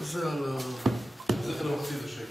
זה על ה... זכר למחצית השקל.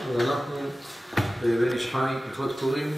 אז אנחנו בבן איש חי, הלכות פורים,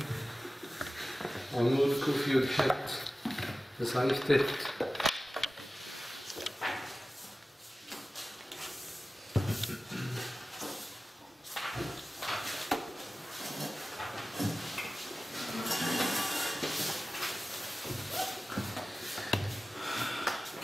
עמוד קי"ח, בסעיף ט'.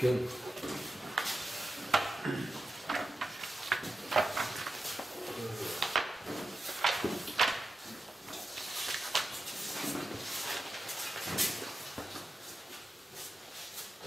כן.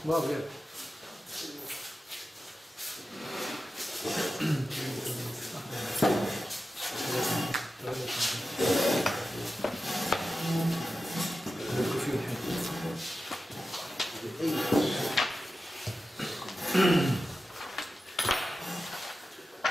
בוא, אביאל.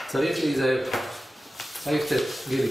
צריך להיזהר. סעיף ט', גילי.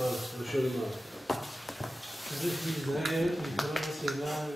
אה, לשון מה? צריך להיזהר לקרוא תיבה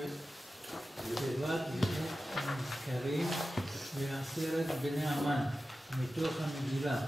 תיבת הנזכרים בעשרת בני המן מתוך המגילה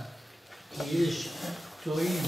כי יש טועים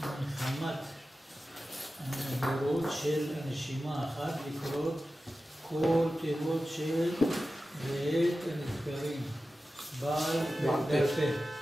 מחמת הנהרות של נשימה אחת לקרוא כל תיבות של ואת הנזכרים בעל בעל פה. בעל פה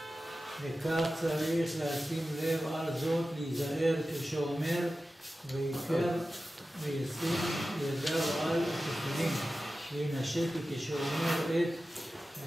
וכך צריך לשים לב על זאת, להיזהר כשאומר ויקר וישים ידיו על התפנים וינשק כשאומר את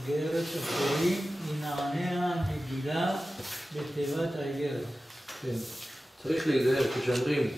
אגרת החורים ינענע מגילה בתיבת האגרת. כן. צריך להיזהר כשאומרים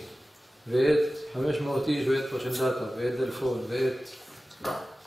ואת 500 איש ואת פרשנדתה ואת דלפון ואת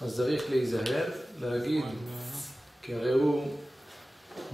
אז צריך להיזהר להגיד כי הרי הוא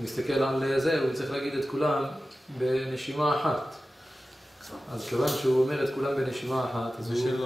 מסתכל על זה, הוא צריך להגיד את כולם בנשימה אחת אז כיוון שהוא אומר את כולם בנשימה אחת אז הוא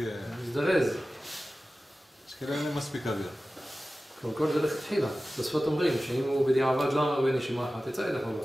אה, מזדרז כאלה אין להם מספיק אוויר. קודם כל זה לכתחילה, בשפות אומרים שאם הוא בדיעבד לא אמר בנשימה אחת, יצא ידי חובה.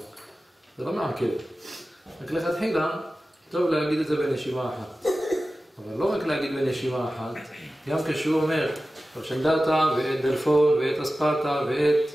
זה לא מעכב. רק לכתחילה, טוב להגיד את זה בנשימה אחת. אבל לא רק להגיד בנשימה אחת, גם כשהוא אומר פרשנדתה ואת דלפון ואת אספרטה ואת...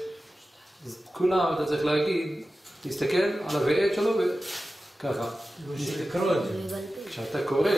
אז כולם אתה צריך להגיד, תסתכל על הואת שלו וככה. לקרוא את זה. כשאתה קורא,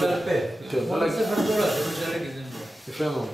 בעל פה. כן, כמו לא יפה מאוד.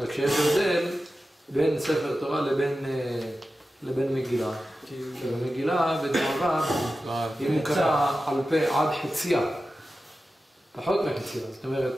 רק שיש הבדל בין ספר תורה לבין, אה, לבין מגילה. שבמגילה, בדיעבד, אם הוא קרא על פה עד חציה, פחות מחציה, זאת אומרת,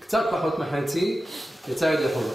קצת פחות מחצי, יצא ידי חובה.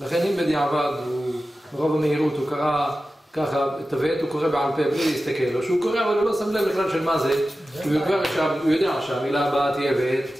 לכן אם בדיעבד הוא, ברוב המהירות הוא קרא ככה, את הוות הוא קורא בעל פה בלי להסתכל, או שהוא קורא אבל הוא לא שם לב בכלל של מה זה, כי הוא יודע שהמילה הבאה תהיה ואת,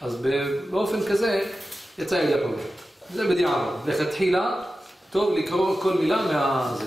אז באופן כזה יצא ידי חובה. זה בדיעבד. לכתחילה, טוב לקרוא כל מילה מהזה.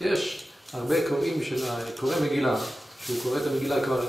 יש הרבה קוראים של קורא מגילה, שהוא קורא את המגילה כבר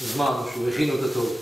זמן, שהוא הכין אותה טוב.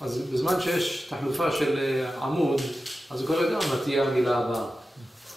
אז בזמן שיש תחלופה של אה, עמוד, אז הוא קורא גם מה תהיה המילה הבאה.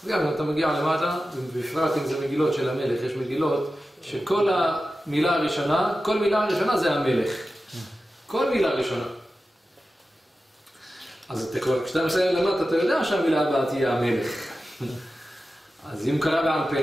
גם אם אתה מגיע למטה, בפרט אם זה מגילות של המלך, יש מגילות שכל המילה הראשונה, כל מילה הראשונה זה המלך. כל מילה ראשונה. אז אתה קורא, כשאתה מסיים למטה, אתה יודע שהמילה הבאה תהיה המלך. אז אם קרא בעל פה,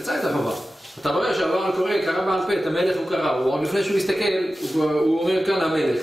יצא את החובה. אתה רואה שהבעל קורא, קרא בעל פה, את המלך הוא קרא, הוא עוד לפני שהוא מסתכל, הוא, הוא אומר כאן המלך.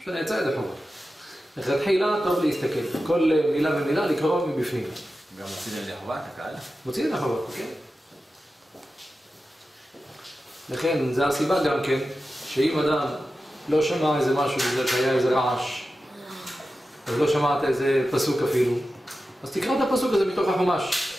משנה, יצא את החובה. לכתחילה טוב להסתכל, כל מילה ומילה לקרוא מבפנים. גם מוציא לידי חובה, את הקהל? מוציא את החובה, כן. לכן, זו הסיבה גם כן, שאם אדם לא שמע איזה משהו בגלל שהיה איזה רעש, אז לא שמעת איזה פסוק אפילו, אז תקרא את הפסוק הזה מתוך החומש.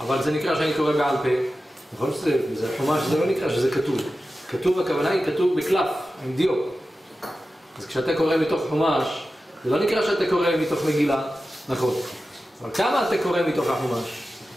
אבל זה נקרא שאני קורא בעל פה. נכון שזה זה חומש, זה לא נקרא שזה כתוב. כתוב, הכוונה היא כתוב בקלף, עם דיו. אז כשאתה קורא מתוך חומש, זה לא נקרא שאתה קורא מתוך מגילה, נכון. אבל כמה אתה קורא מתוך החומש?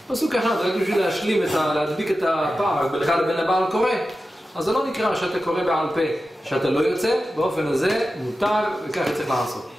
פסוק אחד, רק בשביל להשלים את ה... להדביק את הפער בינך לבין הבעל קורא. אז זה לא נקרא שאתה קורא בעל פה, שאתה לא יוצא, באופן הזה מותר וככה צריך לעשות.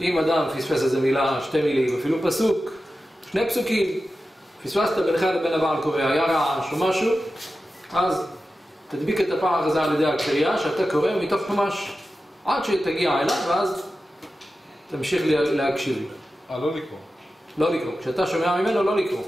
אם אדם פספס איזה מילה, שתי מילים, אפילו פסוק, שני פסוקים, פספסת בינך לבין הבעל קורא, היה רעש או משהו, אז תדביק את הפער הזה על ידי הקריאה שאתה קורא מתוך חומש עד שתגיע אליו, ואז תמשיך לה- להקשיב. אה, לא לקרוא. לא לקרוא. כשאתה שומע ממנו, לא לקרוא.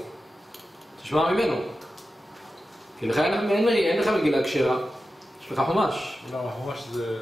תשמע ממנו. כי לך אין, אין, אין לך מגילה כשרה, יש לך חומש. לא, ממש זה...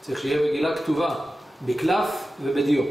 צריך שיהיה מגילה כתובה, בקלף ובדיו.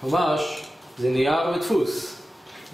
חומש זה נייר ודפוס.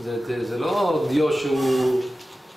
זה, זה, זה לא דיו שהוא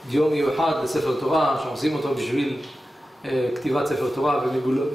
דיו מיוחד בספר תורה, שעושים אותו בשביל אה, כתיבת ספר תורה ומגול,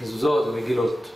ומזוזות ומגילות.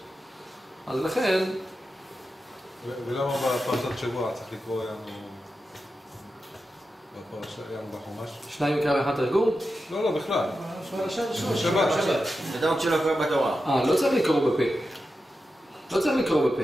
אז לכן, ולמה בפרשת שבוע צריך לקרוא בחומש? שניים מקרא ואחד תרגום, לא, לא, בכלל. פרשת בשבת. שבת. אדם שלא קורא בתורה. אה, לא צריך לקרוא בפה. לא צריך לקרוא בפה.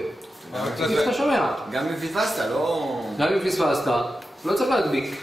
אתה שומע. גם אם פספסת, לא... גם אם פספסת, לא צריך להדביק.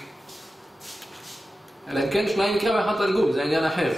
אלא אם כן שניים מקרא ואחד תרגום, זה עניין אחר.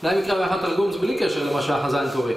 שניים מקרא ואחד תרגום זה בלי קשר למה שהחזן קורא.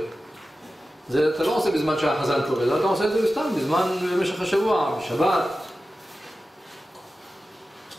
זה אתה לא עושה בזמן שהחזן קורא, זה אתה עושה את זה סתם בזמן, במשך השבוע, בשבת.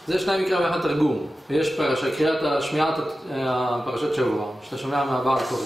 זה שניים מקרא ואחד תרגום. ויש פרשה, קריאת השמיעת אה, פרשת שבוע, שאתה שומע מהבעל קורא.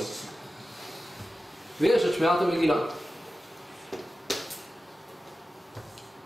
ויש את שמיעת המגילה.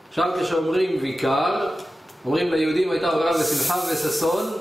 עכשיו כשאומרים ויקר, אומרים ליהודים הייתה הוראה ושמחה וששון,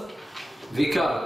ויקר.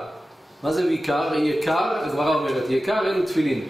מה זה ויקר? יקר, הגמרא אומרת, יקר אלו תפילין.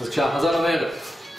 אז כשהחז"ל אומר,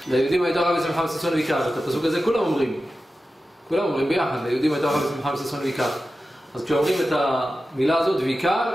ליהודים הייתה הוראה ושמחה וששון ויקר, את הפסוק הזה כולם אומרים. כולם אומרים ביחד, ליהודים הייתה הוראה ושמחה וששון ויקר. אז כשאומרים את המילה הזאת, ויקר,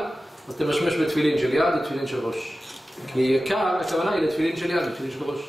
אז תמשמש בתפילין של יד ותפילין של ראש. כי יקר, הכוונה היא לתפילין של יד ותפילין של ראש.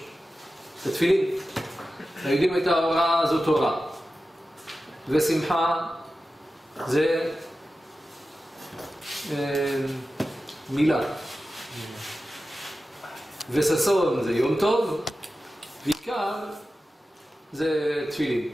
זה תפילין. ליהודים הייתה הוראה זו תורה. ושמחה זה אה, מילה. וששון זה יום טוב, ועיקר זה תפילין.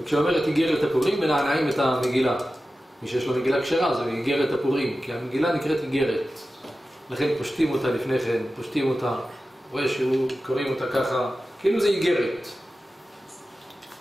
וכשאומרת איגרת הפורים, מנענעים את המגילה. מי שיש לו מגילה כשרה, זה איגרת הפורים, כי המגילה נקראת איגרת. לכן פושטים אותה לפני כן, פושטים אותה. רואה שהוא, קוראים אותה ככה, כאילו זה איגרת.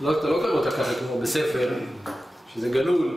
לא, אתה לא קורא אותה ככה כמו בספר, שזה גלול.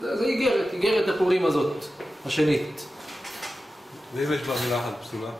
זה, זה איגרת, איגרת הפורים הזאת, השנית. ואם יש בה מילה אחת פסולה?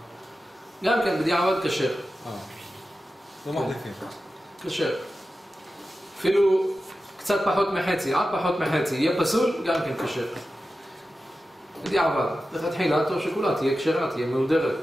גם כן, בדיעבד כשר. אה. לא מחליפים. כשר. אפילו קצת פחות מחצי, עד פחות מחצי, יהיה פסול, גם כן כשר. בדיעבד. לכתחילה טוב שכולה תהיה כשרה, תהיה מהודרת.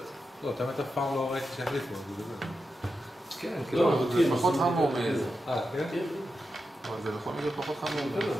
לא, את האמת אף פעם לא ראיתי שהחליפו. כן, כאילו. זה פחות חמור מאיזה. אה, כן? אבל זה יכול להיות פחות חמור מאיזה.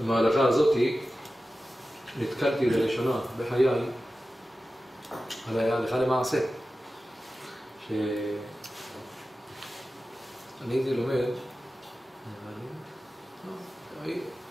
במהלכה הזאתי נתקלתי לראשונה בחיי על ההליכה למעשה. שאני הייתי לומד,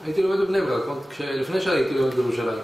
הייתי לומד בבני ברק, לפני שהייתי לומד בירושלים.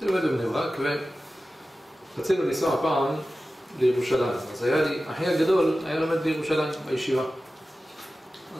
הייתי לומד בבני ברק ורצינו לנסוע פעם לירושלים. אז היה לי, אחי הגדול היה לומד בירושלים, בישיבה.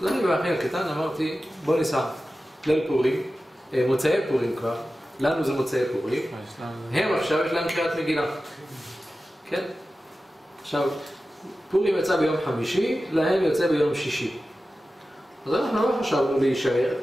אז אני ואחי הקטן אמרתי, בוא ניסע ליל פורים, אה, מוצאי פורים כבר, לנו זה מוצאי פורים, להם- הם עכשיו יש להם קריאת מגילה, כן? עכשיו, פורים יצא ביום חמישי, להם יוצא ביום שישי. אז אנחנו לא חשבנו להישאר,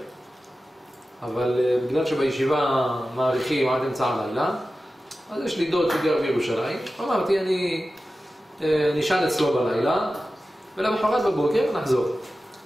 אבל אה, בגלל שבישיבה מאריכים עד אמצע הלילה, אז יש לי דוד שגר בירושלים, אמרתי אני אה, נשאל אצלו בלילה, ולמחרת בבוקר נחזור.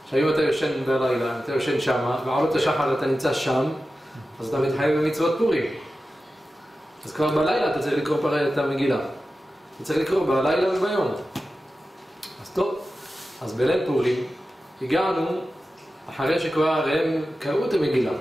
עכשיו אם אתה ישן בלילה, אתה ישן שמה, בעלות השחר אתה נמצא שם, אז אתה מתחייב במצוות פורים. אז כבר בלילה אתה צריך לקרוא פר- את המגילה. אתה צריך לקרוא בלילה וביום. אז טוב, אז בליל פורים הגענו אחרי שכבר הם קראו את המגילה.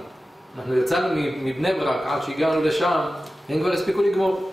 אנחנו יצאנו מבני ברק עד שהגענו לשם, הם כבר הספיקו לגמור.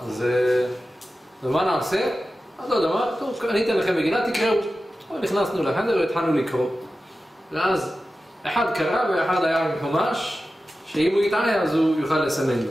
אז אה, ומה נעשה? אז לא יודע מה, טוב, אני אתן לכם מגילה, תקראו. נכנסנו לחדר והתחלנו לקרוא. ואז אחד קרא ואחד היה עם חומש, שאם הוא יטעה אז הוא יוכל לסמן לו.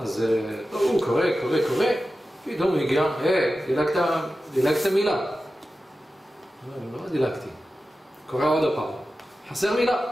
אז אה, טוב, הוא קורא, קורא, קורא, פתאום הוא הגיע, אה, דילגת, דילגת מילה. לא, לא דילגתי. קורא עוד הפעם. חסר מילה.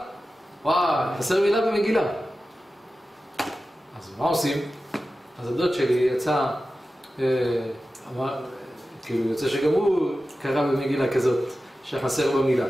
וואי, חסר מילה במגילה. אז מה עושים? אז הדוד שלי יצא, אה, אמר, כאילו יוצא שגם הוא קרא במגילה כזאת, שחסר בו מילה.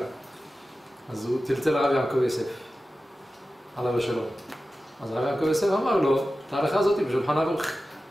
אז הוא צלצל לרב יעקב יוסף, עליו השלום. אז הרב יעקב יוסף אמר לו, את ההלכה הזאת בשולחן ערוך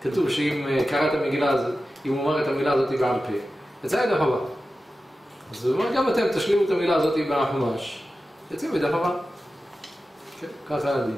כתוב שאם אה, קרא את המגילה הזאת, אם הוא אומר את המילה הזאת בעל פה, יצא ידי חובה. אז הוא אומר, גם אתם תשלימו את המילה הזאת בחומש, יוצאים ידי חובה. כן, ככה הדין.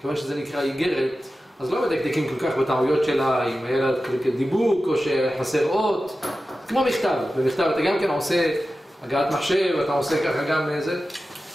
כיוון שזה נקרא איגרת, אז לא מדקדקים כל כך בטעויות שלה, אם היה לה דיבוק או שחסר אות, כמו מכתב, במכתב אתה גם כן עושה הגעת מחשב, אתה עושה ככה גם איזה...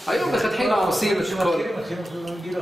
היום לכתחילה עושים את כל... לא?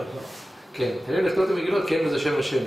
כן, תראה לכתוב את המגילות כי אין בזה שם השם.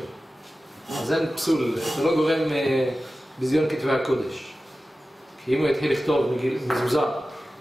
אז אין פסול, זה לא גורם אה, ביזיון כתבי הקודש. כי אם הוא יתחיל לכתוב מזוזה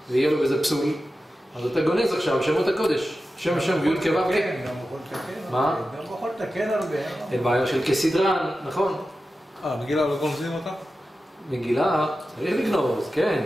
ויהיה לו בזה פסול, אז אתה גונז עכשיו שמות הקודש. שם השם וי' כו' כן. כן, גם יכול לתקן. מה? גם יכול לתקן הרבה. אין בעיה של כסדרן, נכון? אה, מגילה לא גונזים אותה? מגילה צריך לגנוז, כן.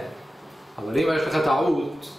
אבל אם יש לך טעות,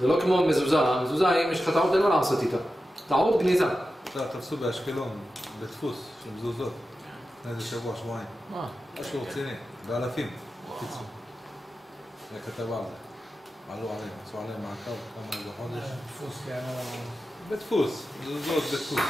זה לא כמו מזוזה. מזוזה, אם יש לך טעות, אין מה לעשות איתה. טעות גניזה. יודע, תפסו באשקלון, בדפוס של מזוזות. לפני איזה שבוע, שבועיים. מה? משהו רציני, באלפים. בקיצור. היה כתבה על זה. עלו עליהם, עשו עליהם מעקב כמה איזה חודש. דפוס יענו... בדפוס, מזוזות בדפוס.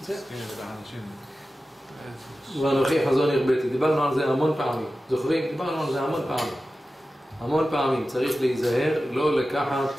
זה. כן. ואנוכי חזון הרביתי. דיברנו על זה המון פעמים. זוכרים? דיברנו על זה המון פעמים. המון פעמים. צריך להיזהר, לא לקחת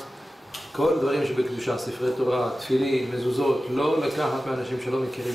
כל דברים שבקדושה, ספרי תורה, תפילין, מזוזות, לא לקחת מאנשים שלא מכירים.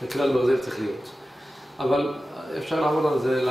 זה כלל ברזל צריך להיות. אבל אפשר לעבוד על זה, ל...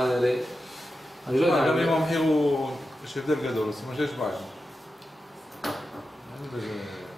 אני לא יודע. גם אם המחיר הוא... יש הבדל גדול, זאת אומרת שיש בעיה.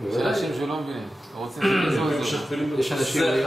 בוודאי. אנשים שלא מבינים. רוצים זה. יש אנשים- זה.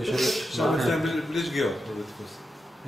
יש אנשים- בלי- שגיאות בדפוס.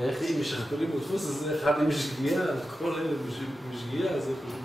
איך? אם משכפלים בדפוס, אז זה אחד עם שגיאה, כל אלה עם שגיאה, זה פשוט...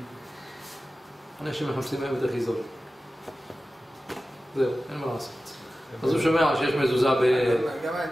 אנשים מחפשים היום יותר חיזור. זהו, אין מה לעשות. אז הוא שומע שיש מזוזה ב...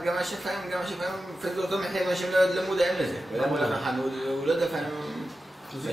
גם- השפעים, גם השפעים פתאום אותו מחיר, אנשים לא לא מודעים לזה. הוא לא הוא לא יודע לפעמים... זה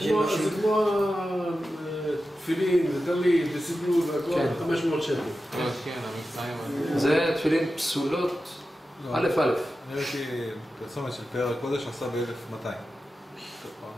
כמו- אה, תפילין וטלית וסידור והכל, כן. 500 שקל. כן, כן, המבצעים האלה. זה תפילין פסולות א' א'. אני ראיתי פרסומת של פאר הקודש עשה ב-1200.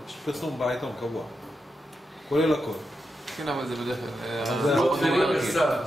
יש פרסום בעיתון קבוע. כולל הכל. כן, אבל זה בדרך כלל. זה אה, זה לא לא. מכסה,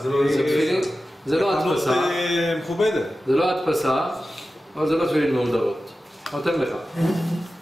זה לא... לא הדפסה, אה, מכובדת. זה לא הדפסה, אבל זה לא תפילין מהונדרות. נותן לך.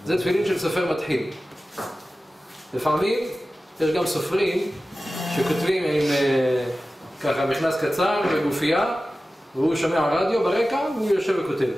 זה תפילין של סופר מתחיל. לפעמים יש גם סופרים שכותבים עם אה, ככה מכנס קצר וגופייה, והוא שומע רדיו ברקע והוא יושב וכותב.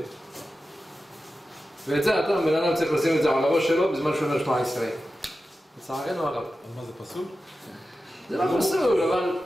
ואת זה אתה, בן אדם צריך לשים את זה על הראש שלו בזמן שהוא אומר שמע ישראל. לצערנו הרב. אז מה זה פסול? זה לא פסול, אבל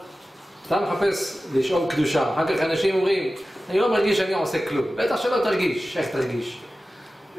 אתה מחפש לשאול קדושה. אחר כך אנשים אומרים, אני לא מרגיש שאני עושה כלום. בטח שלא תרגיש. איך תרגיש?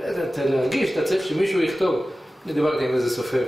אתה להרגיש, אתה צריך שמישהו יכתוב. אני דיברתי עם איזה סופר.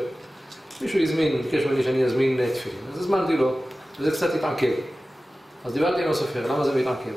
מישהו הזמין, ביקש ממני שאני אזמין תפילין. אז הזמנתי לו, וזה קצת התעכב. אז דיברתי עם הסופר, למה זה מתעכב?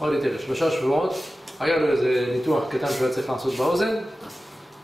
אמר לי, תראה, שלושה שבועות, היה לו איזה ניתוח קטן שהוא היה צריך לעשות באוזן.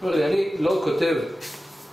אומר לי, אני לא כותב,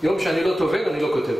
יום שאני לא טובל, אני לא כותב.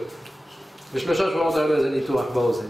בשלושה שבועות היה לו איזה ניתוח באוזן.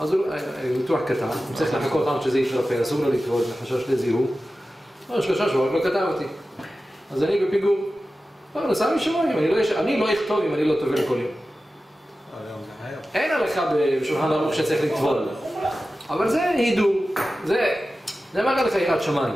אז הוא, אה, אה, ניתוח קטן, הוא צריך לחכות עד שזה יתרפא, אסור לו לטבול, זה חשש לזיהום. אמר, שלושה שבועות לא כתבתי. אז אני בפיגור. לא, נסע משמיים, אני לא לא אכתוב אם אני לא טובל כל יום. אה, חייב. אין הלכה בשולחן ערוך שצריך לטבול. אבל זה הידור, זה, זה מראה לך יראת שמיים.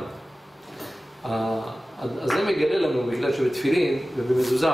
אז זה מגלה לנו, בגלל שבתפילין ובמזוזה,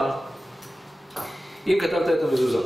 אם כתבת את המזוזה,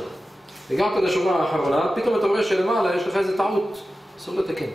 הגעת לשורה האחרונה, פתאום אתה רואה שלמעלה יש לך איזה טעות, אסור לתקן.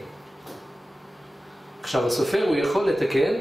עכשיו, הסופר הוא יכול לתקן,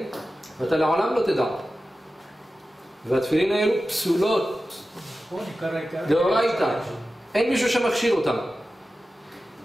ואתה לעולם לא תדע. והתפילין האלו פסולות נכון. דאורייתא. אין מישהו שמכשיר אותם.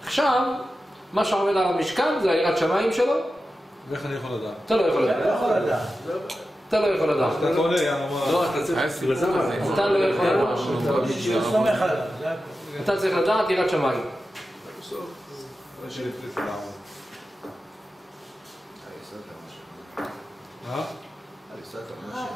עכשיו, מה שעומד על המשכן זה היראת שמיים שלו, ואיך אני יכול לדעת? אתה לא יכול אתה לא לדעת. יכול לדעת. אתה לא יכול לדעת. אתה קונה? לא, אתה צריך... לא יכול לדעת. אתה צריך לדעת יראת שמיים. אה?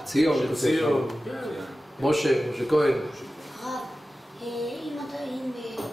ציון, ציון. כן. משה, משה כהן. הרב, אה, אם אתה אם, אה,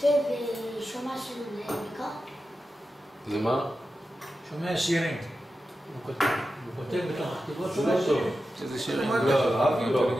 כותב שומע זה מה? שומע שירים. הוא כותב, הוא כותב בתוך הכתיבות, שומע לא. שירים. שזה שירים. לא, אבי לא.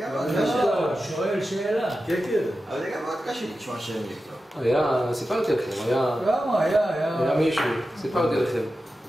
לא. שואל שאלה. כן, כן. אבל זה גם מאוד קשה לשמוע שירים לכתוב. היה, סיפרתי לכם, היה, למה? היה, היה היה... מישהו, סיפרתי לכם,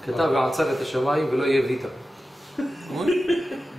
כתב ועצר את השמיים ולא יהיה ויטה.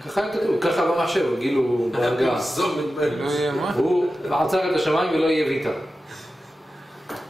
ככה כתוב, ככה במחשב, גילו בהרגעה. פרסומת לא? הוא עצר את השמיים ולא יהיה ויטה.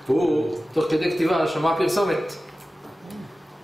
והוא, תוך כדי כתיבה, שמע פרסומת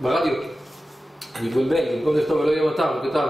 ברדיו. הוא התבלבל, במקום לכתוב ולא יהיה מטר, הוא כתב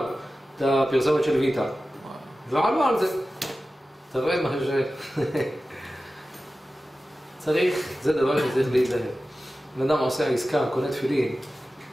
את הפרסומת של ויטה. ועלו על זה. אתה רואה מה ש... צריך, זה דבר שצריך להיזהר. בן אדם עושה עסקה, קונה תפילין,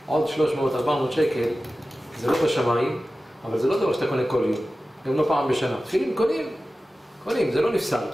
עוד 300-400 שקל, זה לא בשמיים, אבל זה לא דבר שאתה קונה כל יום, גם לא פעם בשנה. תפילין קונים, קונים, זה לא נפסל.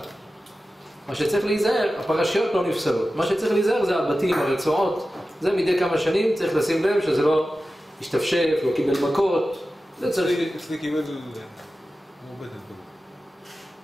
מה שצריך להיזהר, הפרשיות לא נפסלות. מה שצריך להיזהר זה הבתים, הרצועות, זה מדי כמה שנים צריך לשים לב שזה לא השתפשף, לא קיבל מכות, זה צריך... אצלי קיבל... אה.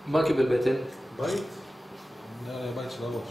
מה קיבל בטן? בית? נראה לי הבית של הראש.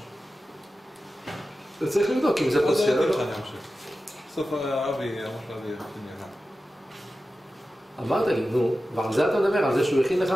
זה צריך לבדוק אם זה או הייתי לא. אני חושב. בסוף אבי, אמר של אבי, הכין לי אחד. אמרת לי, נו, ועל זה אתה מדבר, על זה שהוא הכין לך?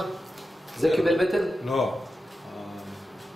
זה קיבל בטן? לא.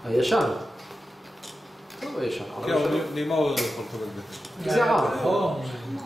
הישן. טוב, הישן. כן, אבל נעימה הוא יכול לקבל בטן. זה רע. חום,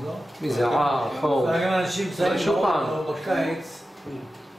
לא? מזרעה, חום. אנשים צעים שוב פעם. באוטו בקיץ.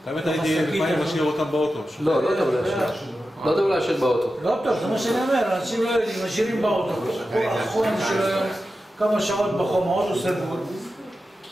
האמת לא הייתי לפעמים אבל- משאיר אותם באוטו. לא, לא טוב לעשן. לא טוב לעשן באוטו. לא טוב, זה מה שאני אומר, אנשים לא יודעים, משאירים באוטו. כל החום של היום, כמה שעות בחום, האוטו סגור.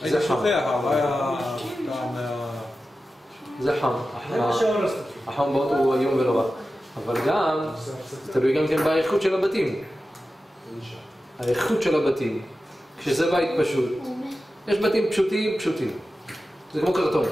זה חם. זה חם. החום באוטו הוא איום ונורא. אבל גם, זה תלוי גם כן באיכות של הבתים. האיכות של הבתים. כשזה בית פשוט. יש בתים פשוטים פשוטים. זה כמו קרטון.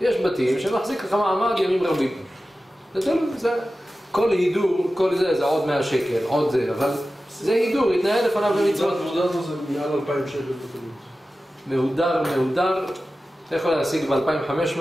יש בתים שמחזיק לך מעמד ימים רבים. זה תלוי, זה... כל הידור, כל זה, זה עוד 100 שקל, עוד זה, אבל זה הידור, התנהל לפניו במצוות. תעודה זה מעל 2,000 שקל בתלמיד. מהודר, מהודר, אתה יכול להשיג ב-2500,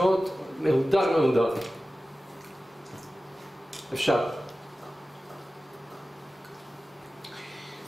מהודר, מהודר. אפשר.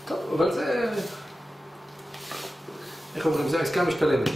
טוב, אבל זה... איך אומרים? זו עסקה משתלמת.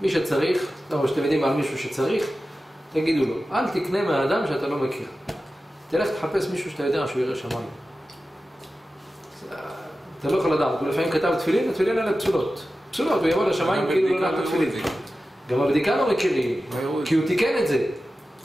מי שצריך, לא, שאתם יודעים על מישהו שצריך, תגידו לו, אל תקנה מהאדם שאתה לא מכיר. תלך תחפש מישהו שאתה יודע שהוא ירא שמיים. אתה לא יכול לדעת, הוא לפעמים כתב תפילין, התפילין האלה פסולות. פסולות, הוא יבוא לשמיים כאילו לא נתן תפילין. גם הבדיקה לא מכירים, כי הוא תיקן את זה.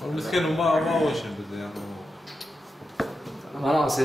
אבל מסכן, הוא מה מה הוא אשם בזה? יענו? מה נעשה?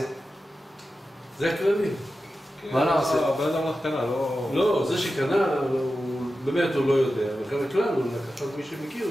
זה הכללי. מה נעשה? הבן אדם לא קנה, לא... לא, זה שקנה, הוא- באמת הוא לא יודע, וחלק לנו, לקחת מי שמכיר,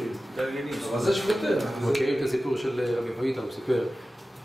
אבל זה. אנחנו מכירים את הסיפור של רבי חביתה, הוא סיפר,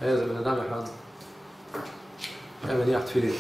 היה איזה בן אדם אחד, היה מניח תפילין,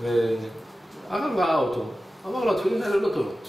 והרב ראה אותו, אמר לו, התפילין האלה לא טובות,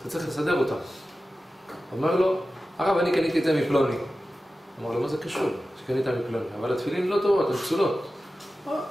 אתה צריך לסדר אותן. אומר לו, הרב, אני קניתי את זה מפלוני. אמר לו, מה זה קשור שקנית מפלוני? אבל התפילין לא טובות, הן פסולות.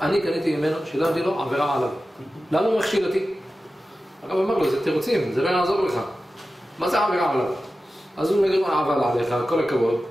אני קניתי ממנו, שילמתי לו, עבירה עליו. למה הוא מכשיל אותי? הרב אמר לו, זה תירוצים, זה לא יעזור לך. מה זה עבירה עליו? אז הוא נגיד, אבל עליך, כל הכבוד,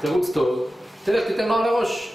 תירוץ טוב, תלך תיתן לו על הראש.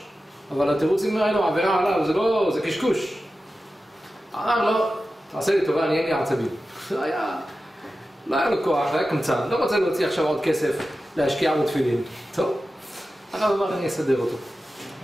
אבל התירוצים האלו, עבירה עליו, זה לא, זה קשקוש. אמר לו, תעשה לי טובה, אני אין לי עצבים. היה, לא היה לו כוח, היה קמצן, לא רוצה להוציא עכשיו עוד כסף להשקיע בתפילין. טוב, הרב אמר, אני אסדר אותו.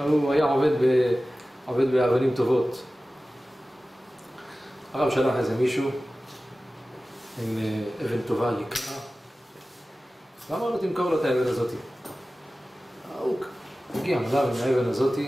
הוא היה עובד, ב, עובד באבנים טובות. הרב שלח איזה מישהו עם אה, אבן טובה יקרה. ואמר לו, תמכור לו את האבן הזאתי. הגיע אליו עם האבן הזאתי,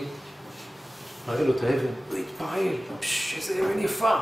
מראה לו את האבן, הוא התפעל, פש, איזה אבן יפה,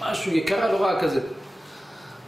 משהו יקרה לא רע כזה.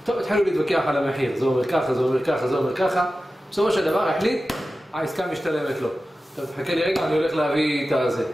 טוב, התחילו להתווכח על המחיר, זה אומר ככה, זה אומר ככה, זה אומר ככה. בסופו של דבר החליט, העסקה משתלמת לו. טוב, תחכה לי רגע, אני הולך להביא את הזה.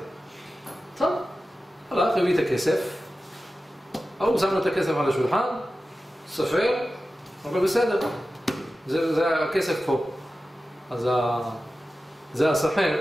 טוב, הלך, הביא את הכסף, ההוא שם לו את הכסף על השולחן, סופר, אומר בסדר, זה, זה הכסף פה. אז. זה הסוחר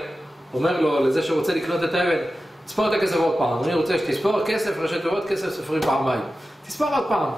אומר לו לזה שרוצה לקנות את האבן, תספור את הכסף עוד פעם. אני רוצה שתספור כסף, ראשי תיבות, כסף סופרים פעמיים. תספור עוד פעם.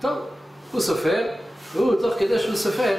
טוב, הוא סופר, והוא, תוך כדי שהוא סופר,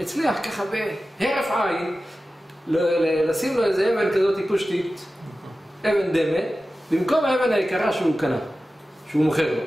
הצליח ככה בהרף עין לשים לו איזה אבן כזאת פושטית, אבן דמה, במקום האבן היקרה שהוא קנה, שהוא מוכר לו.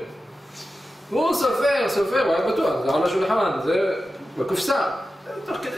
והוא סופר, סופר, הוא היה בטוח, זה על השולחן, זה בקופסה. תוך כדי,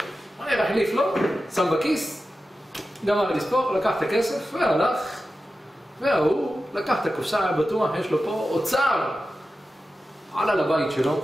החליף לו, שם בכיס, גמר לספור, לקח את הכסף והלך. והוא לקח את הקופסה, היה בטוח, יש לו פה אוצר. עלה לבית שלו,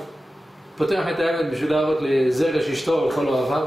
פותח את האבן בשביל להראות לזרש אשתו ולכל אוהביו,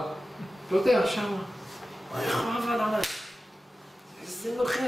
פותח שם, איך הוא עבד עליי? איזה נוכל,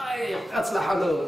איי, הצלחה לו.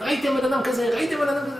ראיתם בן אדם כזה, ראיתם בן אדם כזה?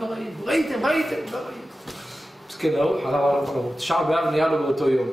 לא ראיתם, ראיתם, ראיתם, לא ראיתם. מסכן ההוא, חזר לעולם חלומות. תשעה באב נהיה לו באותו יום.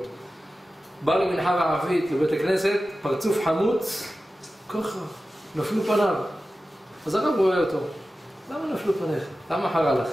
בא למנחה בערבית לבית הכנסת, פרצוף חמוץ, ככה, נפלו פניו. אז הרב רואה אותו, למה נפלו פניך? למה חרה לך?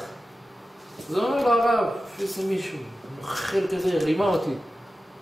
אז הוא אומר לו הרב, איזה מישהו, נוכל כזה, רימה אותי.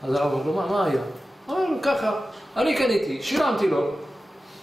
אז הרב אומר לו, מה, מה היה? הוא אומר לו, ככה, אני קניתי, שילמתי לו,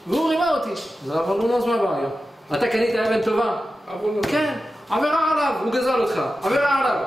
והוא רימה אותי. אז הרב אומר לו, אז מה הבעיה? אתה קנית אבן טובה? כן, עבירה עליו, הוא גזל אותך, עבירה עליו.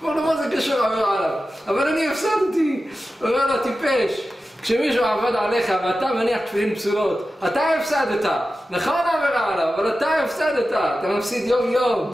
הוא אומר לו, מה זה קשור עבירה עליו? אבל אני הפסדתי. הוא אומר לו, טיפש. כשמישהו עבד עליך ואתה מניח תפילין פסולות, אתה הפסדת. נכון עבירה עליו, אבל אתה הפסדת. אתה מפסיד יום יום.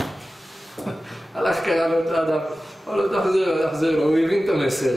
הלך קרא לו את האדם. אמר לו, תחזיר, תחזיר לו, הוא הבין את המסר.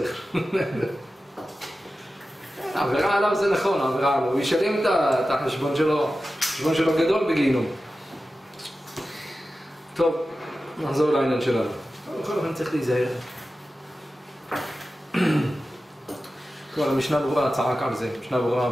עבירה עליו זה נכון, עבירה עליו. הוא ישלם את החשבון שלו, החשבון שלו גדול בגיהינום. טוב, נחזור לעניין שלנו. בכל אופן צריך להיזהר. כבר המשנה ברורה צעק על זה, משנה ברורה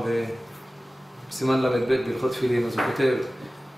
בסימן ל"ב בהלכות תפילין, אז הוא כותב,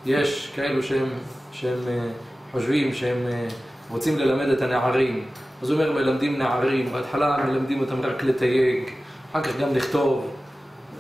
יש כאלו שהם, שהם אה, חושבים שהם אה, רוצים ללמד את הנערים, אז הוא אומר מלמדים נערים, בהתחלה מלמדים אותם רק לתייג, אחר כך גם לכתוב,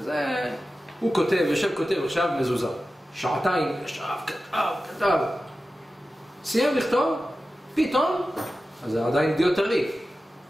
זה... הוא כותב, יושב כותב עכשיו מזוזה, שעתיים ישב, כתב, כתב, סיים לכתוב, פתאום, אז זה עדיין דיו טרי,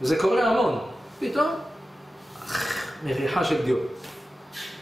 וזה קורה המון, פתאום, מריחה של דיו,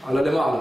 על הלמעלה.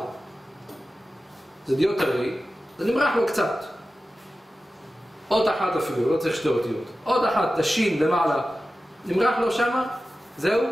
זה דיו טרי, זה נמרח לו קצת. אות אחת אפילו, לא צריך שתי אותיות. אות אחת, תשין למעלה, נמרח לו שמה, זהו,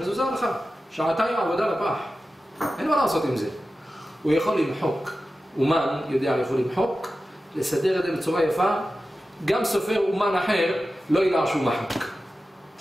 מזוזה לך. שעתיים עבודה לפח. אין מה לעשות עם זה. הוא יכול למחוק. אומן יודע יכול למחוק, לסדר את זה בצורה יפה. גם סופר אומן אחר לא ידע שהוא מחק.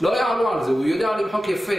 לא יעלו על זה, הוא יודע למחוק יפה,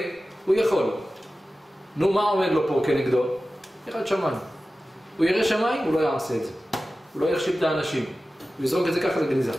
הוא יכול. נו, מה עומד לו פה כנגדו? ירד שמיים. הוא ירא שמיים, הוא לא יעשה את זה. הוא לא יחשיב את האנשים. הוא יזרוק את זה ככה לגניזה.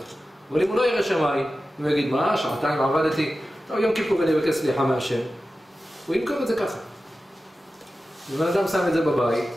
אבל אם הוא לא ירא שמיים, הוא יגיד, מה, שעתיים עבדתי, טוב, יום כיפור אני אבקש סליחה מהשם. הוא ימכור את זה ככה. ובן אדם שם את זה בבית,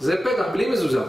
זה פתח בלי מזוזה.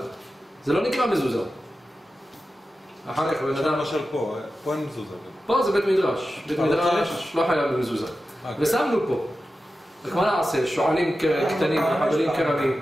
זה לא נקרא מזוזה. אחר כך בן אדם... למשל פה, פה אין מזוזה. פה זה בית מדרש. בית מדרש. לא חייב במזוזה. אה, ושמנו פה. רק מה נעשה? שועלים ק- קטנים, חבלים קרמיים.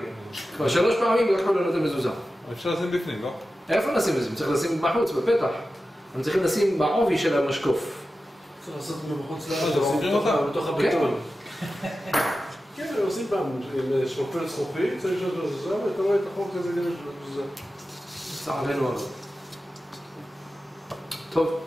כבר שלוש פעמים לקחו לנו את המזוזה. אפשר לשים בפנים, לא? איפה נשים את זה? צריך לשים בחוץ, בפתח. הם צריכים לשים בעובי של המשקוף. צריך לעשות אותו בחוץ אה, לארץ, זה בתוך הבטון. כן, הם עושים פעם, עם שרופל זכוכית, צריך לשאול אותו מזוזה, ואתה רואה את החוק הזה גם של המזוזה. לצערנו הרב. טוב.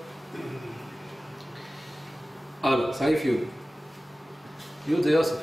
הלאה, סעיף י'. י' זה יוסף.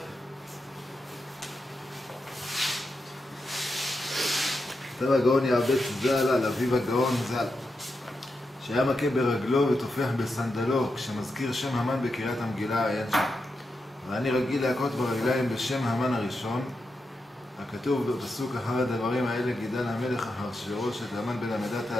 כתב הגאון יעבץ ז"ל על אביו הגאון ז"ל שהיה מכה ברגלו וטופח בסנדלו כשמזכיר שם המן בקריאת המגילה העיין שם ואני רגיל להכות ברגליים בשם המן הראשון הכתוב בפסוק אחר הדברים האלה גידל המלך אחשוורוש את המן בן המדת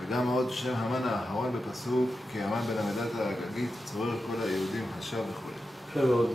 וגם עוד שם המן האחרון בפסוק כי המן בן המדת האגגית צורר כל היהודים חשב וכו'. יפה מאוד.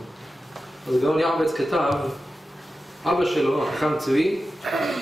אז גאון יעבץ כתב, אבא שלו, החכם צבי,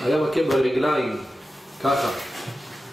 היה מכה ברגליים, ככה.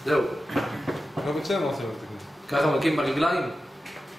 זהו. גם אצלנו עושים את זה. ככה מכים ברגליים.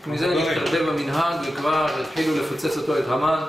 מזה נשתרדל במנהג וכבר התחילו לפוצץ אותו את המן.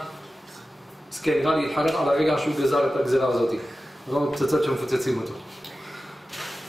אז כן, נראה לי התחרט על הרגע שהוא גזר את הגזירה הזאת. רוב הפצצות שמפוצצים אותו.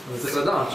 אבל צריך לדעת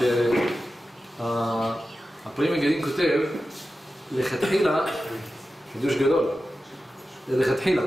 שהפרי מגדים כותב, לכתחילה, חידוש גדול, זה לכתחילה.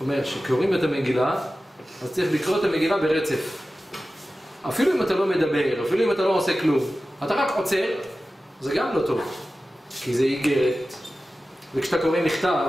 אומר שקוראים את המגילה, אז צריך לקרוא את המגילה ברצף. אפילו אם אתה לא מדבר, אפילו אם אתה לא עושה כלום, אתה רק עוצר, זה גם לא טוב. כי זה איגרת. וכשאתה קורא מכתב,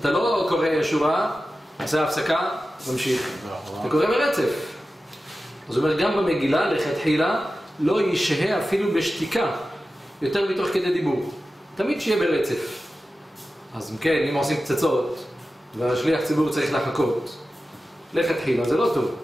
אתה לא קורא שורה, עושה הפסקה, ממשיך. אתה קורא ברצף. זאת אומרת, גם במגילה, לכתחילה, לא ישהה אפילו בשתיקה, יותר מתוך כדי דיבור. תמיד שיהיה ברצף. אז אם כן, אם עושים פצצות, והשליח ציבור צריך לחכות, לכתחילה, זה לא טוב.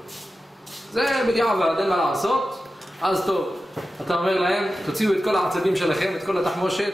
זה בדיעבד, אין מה לעשות, אז טוב. אתה אומר להם, תוציאו את כל העצבים שלכם, את כל התחמושת,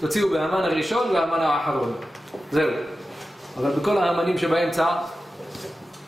תוציאו באמן הראשון והאמן האחרון. זהו. אבל בכל האמנים שבאמצע,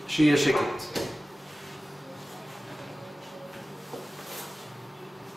שיהיה שקט.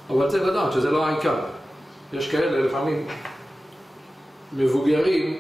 אבל צריך לדעת שזה לא העיקר. יש כאלה לפעמים מבוגרים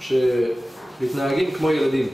שמתנהגים כמו ילדים.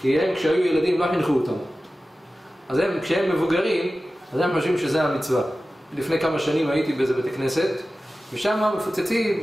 כי הם כשהיו ילדים לא חינכו אותם. אז הם, כשהם מבוגרים, אז הם חושבים שזה המצווה. לפני כמה שנים הייתי באיזה בית כנסת, ושם מפוצצים,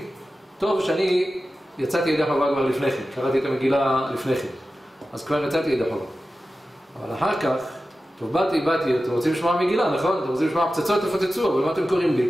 טוב שאני יצאתי ידי חובה כבר לפני כן, קראתי את המגילה לפני כן, אז כבר יצאתי ידי חובה. אבל אחר כך, טוב באתי, באתי, אתם רוצים לשמוע מגילה, נכון? אתם רוצים לשמוע פצצות, תפוצצו, אבל מה אתם קוראים לי?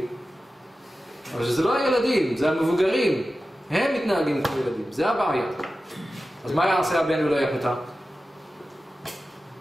אבל שזה לא הילדים, זה המבוגרים, הם מתנהגים כמו ילדים, זה הבעיה. אז מה יעשה הבן ולא יחטא?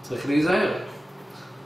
צריך להיזהר.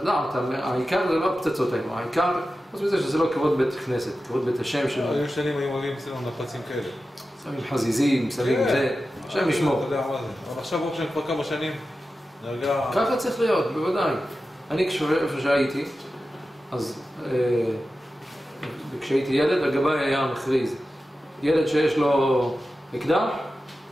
לדעת, העיקר זה לא הפצצות האלו, העיקר, חוץ מזה שזה לא כבוד בית כנסת, כבוד בית השם שלנו. היו שנים היו מביאים אצלנו נפצים כאלה. שמים חזיזים, שמים כן. זה, השם ישמור. אתה יודע מה זה. אבל עכשיו ברוך השם כבר כמה שנים, נרגע... ככה צריך להיות, בוודאי. אני כש- איפה שהייתי, אז אה, כשהייתי ילד, הגבאי היה מכריז. ילד שיש לו אקדח,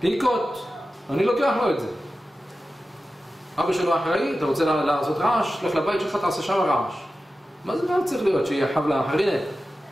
פיקות, אני לוקח לו את זה. אבא שלו אחראי, אתה רוצה לעשות רעש, לך לבית שלך, תעשה שם רעש. מה זה מה צריך להיות? שיהיה חב לאחרים?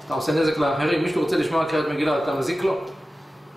אתה עושה נזק לאחרים, מישהו רוצה לשמוע קריאת מגילה, אתה מזיק לו?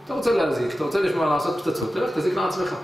אתה רוצה להזיק, אתה רוצה לשמוע לעשות פצצות, תלך תזיק לעצמך.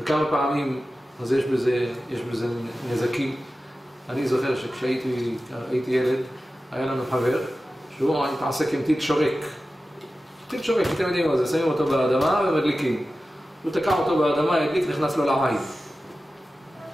וכמה פעמים, אז יש בזה, יש בזה נזקים. אני זוכר שכשהייתי הייתי ילד, היה לנו חבר שהוא התעסק עם טיל שורק. טיל שורק, אתם יודעים מה זה, שמים אותו באדמה ומדליקים. הוא תקע אותו באדמה, הדליק, נכנס לו לעין.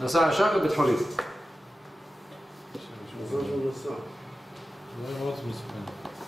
נסע ישר לבית חולים.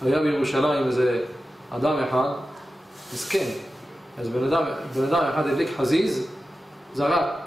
היה בירושלים איזה אדם אחד, מסכן. אז בן אדם, בן אדם אחד הדליק חזיז, זרק,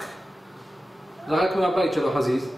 זרק מהבית שלו חזיז,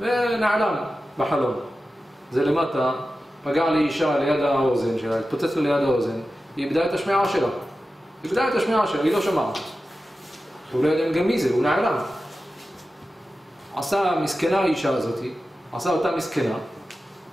ונעלם בחלום. זה למטה, פגע לאישה ליד האוזן שלה, התפוצץ לו ליד האוזן, היא איבדה את השמיעה שלה. איבדה את השמיעה שלה, היא לא שומעת. הוא לא יודע גם מי זה, הוא נעלם. עשה מסכנה האישה הזאתי, עשה אותה מסכנה,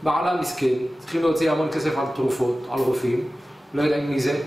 בעלה מסכן, צריכים להוציא המון כסף על תרופות, על רופאים, לא יודעים מי זה.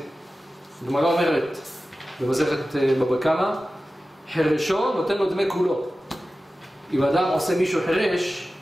הגמרא אומרת, במסכת אה, בבא קמא, חירשו נותן לו דמי כולו. אם אדם עושה מישהו חירש,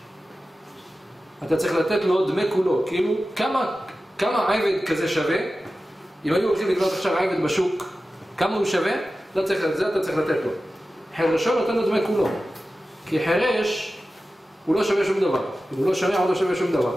אתה צריך לתת לו דמי כולו. כאילו, כמה, כמה עבד כזה שווה? אם היו הולכים לקנות עכשיו עבד בשוק, כמה הוא שווה? אתה צריך, זה אתה צריך לתת לו. חירשו נותן לו דמי כולו. כי חירש, הוא לא שווה שום דבר. אם הוא לא שומע, הוא לא שווה שום דבר.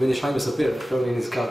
בן איש חיים מספר, עכשיו אני נזכר.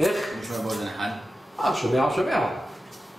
איך? מישהו באוזן אחד? אה, שומע, שומע.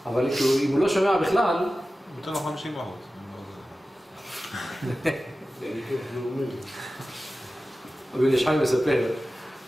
אבל כאילו, אם הוא לא שומע בכלל, נותן לו 50 אחוז. איש חיים מספר,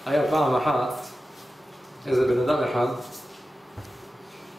היה פעם אחת איזה בן אדם אחד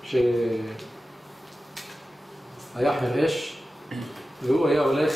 שהיה חירש והוא היה הולך,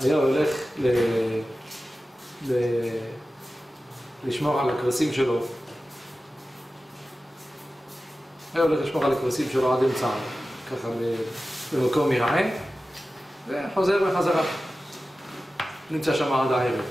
היה הולך ל... ל... לשמור על הכבשים שלו. היה הולך לשמור על הכבשים שלו עד אמצע, ככה במקום ירעה, וחוזר בחזרה. נמצא שם עד הערב.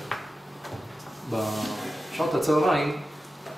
בשעות הצהריים,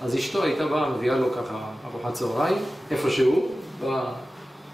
אז אשתו הייתה באה, מביאה לו ככה ארוחת צהריים, איפשהו, ב...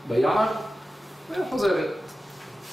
ביער, וחוזרת.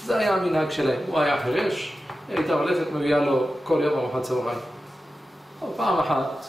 זה היה המנהג שלהם. הוא היה חירש, הייתה הולכת, מביאה לו כל יום ארוחת צהריים. פעם אחת,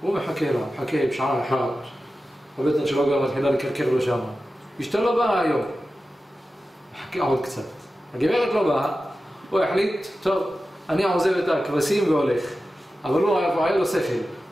הוא מחכה לה, מחכה בשעה אחת, הבטן שלו גם מתחילה לקרקר לו שם. אשתו לא באה היום, מחכה עוד קצת. הגברת לא באה, הוא החליט, טוב, אני עוזב את הכבשים והולך. אבל הוא היה לו שכל,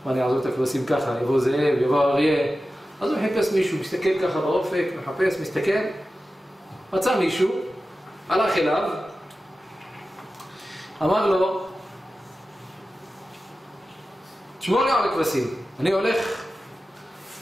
מה אני אעזוב את הכבשים ככה, יבוא זאב, יבוא אריה. אז הוא חיפש מישהו, מסתכל ככה באופק, מחפש, מסתכל, מצא מישהו, הלך אליו, אמר לו, תשמור לי על הכבשים, אני הולך.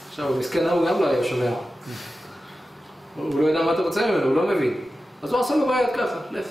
עכשיו, המסכן ההוא גם לא היה שומע. הוא לא יודע מה אתה רוצה ממנו, הוא לא מבין. אז הוא עשה לו ביד ככה, לך.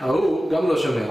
ההוא גם לא שומע.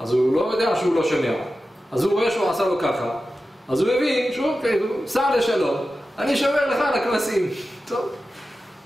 אז הוא לא יודע שהוא לא שומע. אז הוא רואה שהוא עשה לו ככה. אז הוא מבין שהוא, אוקיי, הוא סע לשלום, אני שומר לך על הכבשים. טוב,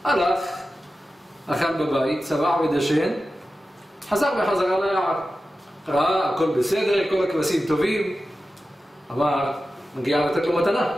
הלך, אכל בבית, צבע ודשן, חזר בחזרה ליער. ראה, הכל בסדר, כל הכבשים טובים, אמר, מגיע לתת לו מתנה.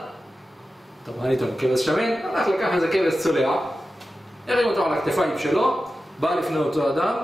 טוב, מה טוב, כבש שמן? הלך לקח איזה כבש צולע, הרים אותו על הכתפיים שלו, בא לפני אותו אדם,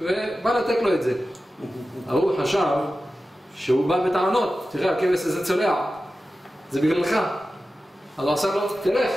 ובא לתת לו את זה. ההוא חשב שהוא בא בטענות, תראה, הכבש הזה צולע, זה בגללך. אז הוא עשה לו, תלך,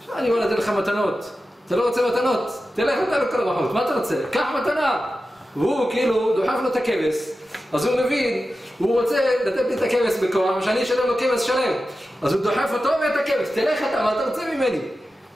עכשיו אני בא לתת לך מתנות. אתה לא רוצה מתנות? תלך אתה לכל הרחוב, מה אתה רוצה? קח מתנה! והוא כאילו דוחף לו את הכבש, אז הוא מבין, הוא רוצה לתת לי את הכבש בכוח, ושאני אשלם לו כבש שלם. אז הוא דוחף אותו ואת הכבש, תלך אתה, מה אתה רוצה ממני?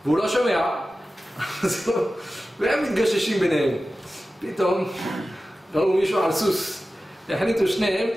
והוא לא שומע, אז הוא- והם מתגששים ביניהם. פתאום ראו מישהו על סוס, החליטו שניהם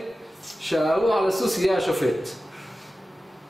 שההוא על הסוס יהיה השופט.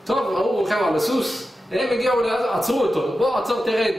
טוב, ההוא רוכב על הסוס, הם הגיעו, לעז- עצרו אותו, בוא עצור תרד.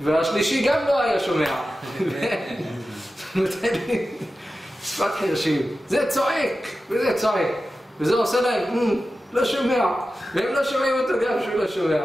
והשלישי גם לא היה שומע. שפת חרשים. זה צועק, וזה צועק. וזה עושה להם, "אמ, לא שומע. והם לא שומעים אותו גם שהוא לא שומע.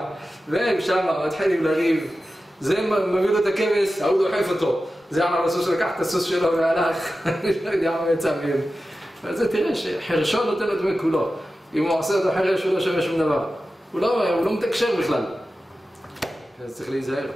והם שם מתחילים לריב. זה מביא לו את הכבש, ההוא דוחף אותו. זה על הסוס לקח את הסוס שלו והלך, אני לא יודע מה יצא מהם. אז תראה שחרשו נותן לו דמי כולו. אם הוא עושה אותו חרש הוא לא שווה שום דבר. הוא לא, הוא לא מתקשר בכלל. אז צריך להיזהר,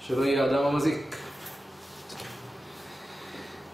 שלא יהיה אדם המזיק.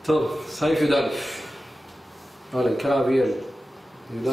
טוב, סעיף י"א. הלאה, קרא אביאל. י"א.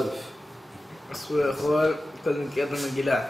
אסור לאכול קודם קריאת המגילה.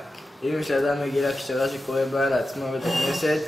אם יש לאדם מגילה כשרה שקורא בה לעצמו בבית הכנסת,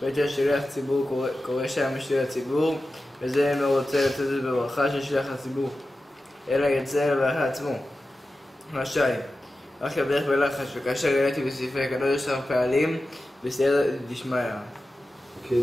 בית השליח ציבור קורא- שם בשביל הציבור, וזה אם הוא רוצה לתת את זה בברכה של שליח הציבור, אלא יצא לברך לעצמו. רשאי, רק לבדך בלחש, וכאשר העליתי בספרי הקדוש עשר פעלים, בסייעתא דשמיא. כן.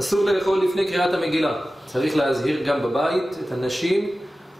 אסור לאכול לפני קריאת המגילה. צריך להזהיר גם בבית את הנשים,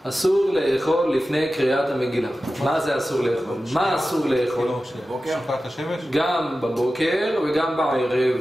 אסור לאכול לפני קריאת המגילה. מה זה אסור לאכול? מה אסור לאכול? גם בבוקר וגם בערב.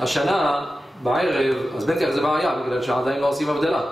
השנה, בערב, אז בטח זה בעיה, בגלל שעדיין לא עושים הבדלה.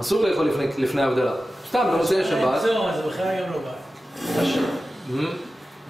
אסור לאכול לפני, לפני הבדלה. סתם, במוצאי אין שבת. צום, אז זה בכלל גם לא בעיה.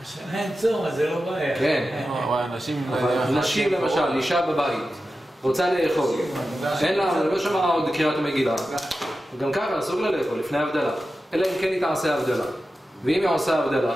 השנה אין צום, אז זה לא בעיה. כן. אנשים... אבל נשים למשל, אישה בבית, רוצה לאכול, אין לה, לא שמעה עוד קריאת המגילה, גם ככה אסור לה לאכול לפני הבדלה, אלא אם כן היא תעשה הבדלה. ואם היא עושה הבדלה,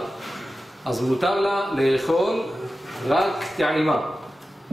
אז מותר לה לאכול רק טעימה,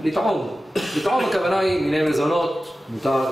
לטעום. לטעום הכוונה היא מיני מזונות, מותר,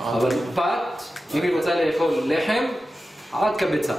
אבל פת, אם היא רוצה לאכול לחם, עד קבצה.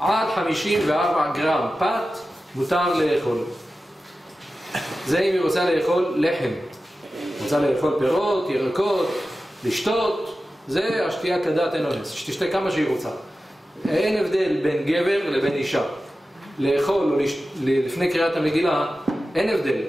עד 54 גרם פת מותר לאכול. זה אם היא רוצה לאכול לחם. רוצה לאכול פירות, ירקות, לשתות, זה השתייה כדת אין אונס, שתשתה כמה שהיא רוצה. אין הבדל בין גבר לבין אישה. לאכול לש... לפני קריאת המגילה, אין הבדל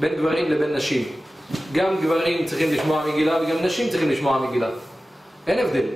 בין גברים לבין נשים. גם גברים צריכים לשמוע מגילה וגם נשים צריכים לשמוע מגילה. אין הבדל.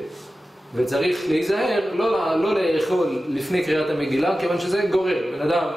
וצריך להיזהר לא, לא לאכול לפני קריאת המגילה, כיוון שזה גורר. בן אדם,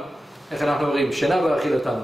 איך אנחנו אומרים, שינה באכילתם.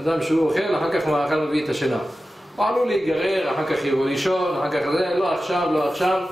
אדם שהוא אוכל, אחר כך הוא האכל מביא את השינה. הוא עלול להיגרר, אחר כך יבוא לישון, אחר כך זה, לא עכשיו, לא עכשיו.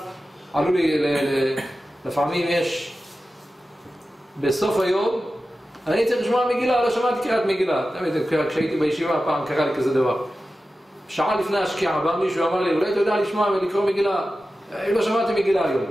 עלול לי, ל, ל, לפעמים יש, בסוף היום, אני צריך לשמוע מגילה, לא שמעתי קריאת מגילה. תמיד כשהייתי בישיבה פעם קרה לי כזה דבר. שעה לפני השקיעה בא מישהו אמר לי, אולי אתה יודע לשמוע ולקרוא מגילה? אה, לא שמעתי מגילה היום.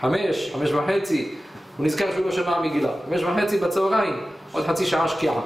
חמש, חמש וחצי, הוא נזכר שהוא לא שמע מגילה. חמש וחצי בצהריים, עוד חצי שעה שקיעה.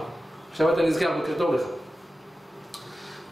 עכשיו אתה נזכר, בוקר טוב לך.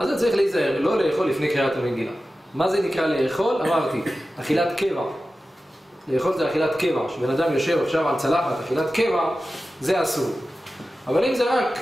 אז זה צריך להיזהר, לא לאכול לפני קריאת המגילה. מה זה נקרא לאכול? אמרתי, אכילת קבע. לאכול זה אכילת קבע, שבן אדם יושב עכשיו על צלחת, אכילת קבע, זה אסור. אבל אם זה רק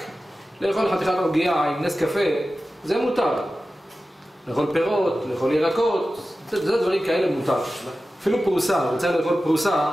לאכול חתיכת עוגיה עם נס קפה, זה מותר. לאכול פירות, לאכול ירקות, זה, זה דברים כאלה מותר. אפילו פרוסה, רוצה לאכול פרוסה,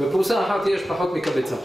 בפרוסה אחת יש פחות מקבצה.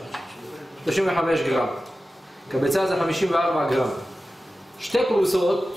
35 גרם. קבצה זה 54 גרם. שתי פרוסות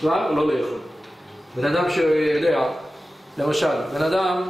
כבר לא לאכול. בן אדם שיודע, למשל, בן אדם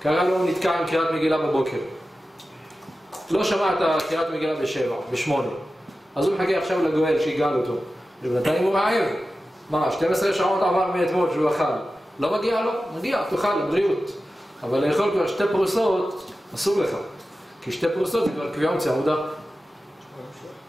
קרא לו נתקע עם קריאת מגילה בבוקר. לא שמע את קריאת מגילה בשבע, בשמונה. אז הוא מחכה עכשיו לגואל שיגאל אותו. ובינתיים הוא רעב. מה, 12 שעות עבר מאתמול שהוא אכל. לא מגיע לו? מגיע, תאכל, לבריאות. אבל לאכול כבר שתי פרוסות, אסור לך. כי שתי פרוסות זה כבר קביעות סעודה.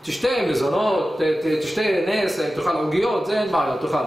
תשתה מזונות, תשתה נס, תאכל עוגיות, זה אין בעיה, תאכל.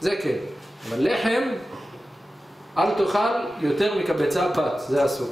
זה כן. אבל לחם, אל תאכל יותר מקבצה פת, זה אסור.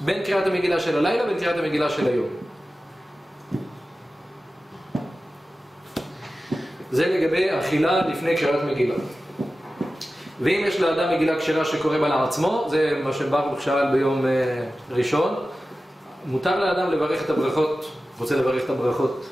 בין קריאת המגילה של הלילה ובין קריאת המגילה של היום. זה לגבי אכילה לפני קריאת מגילה. ואם יש לאדם מגילה כשרה שקורא בה לעצמו, זה מה שברוך שאל ביום אה, ראשון, מותר לאדם לברך את הברכות, רוצה לברך את הברכות,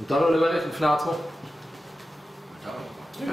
מותר לו לברך לפני עצמו?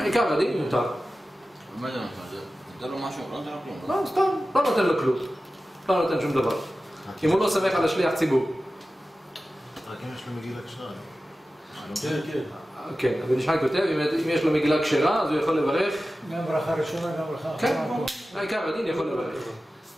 עיקר הדין מותר. מה זה נותן? לו משהו? לא נותן לו כלום. לא, סתם, לא נותן לו כלום. לא נותן שום דבר. אם הוא לא סומך על השליח ציבור. רק אם יש לו מגילה כשרה. כן, כן. כן, אבל ישחק כותב, אם יש לו מגילה כשרה, אז הוא יכול לברך. גם ברכה ראשונה, גם ברכה כן, אחרונה. העיקר הדין יכול לברך.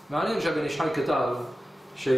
מעניין שהבן ישחק כתב, ש...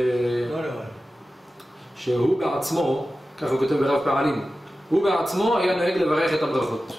שהוא בעצמו, ככה הוא כותב ברב פעלים, הוא בעצמו היה נוהג לברך את הברכות.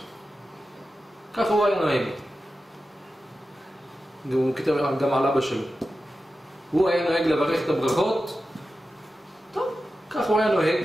ככה הוא היה נוהג. והוא כותב גם על אבא שלו. הוא היה נוהג לברך את הברכות, טוב, ככה הוא היה נוהג.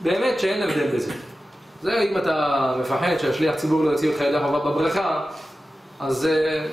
באמת שאין הבדל בזה. זה אם אתה מפחד שהשליח ציבור לא יוציא אותך ידי חובה בברכה, אז אה,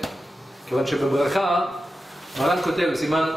כיוון שבברכה, מרן כותב, סימן,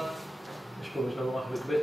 יש פה, יש לנו מחלק ב'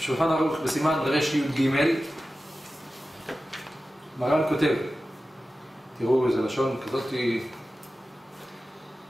שולחן ערוך בסימן רי"ג מרן כותב, תראו איזה לשון כזאת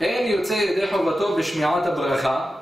אין יוצא ידי חובתו בשמיעת הברכה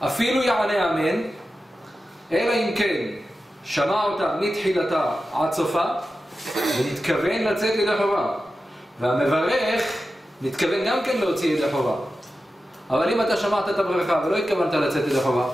אפילו יענה אמן אלא אם כן שמע אותה מתחילתה עד סופה ונתכוון לצאת ידי חובה. והמברך מתכוון גם כן להוציא ידי חובה. אבל אם אתה שמעת את הברכה ולא התכוונת לצאת ידי חובה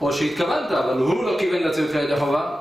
או שהתכוונת, אבל הוא לא כיוון לצאת אותך ידי חובה,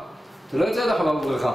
אתה לא יוצא ידי חובה בברכה,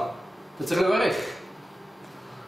אתה צריך לברך.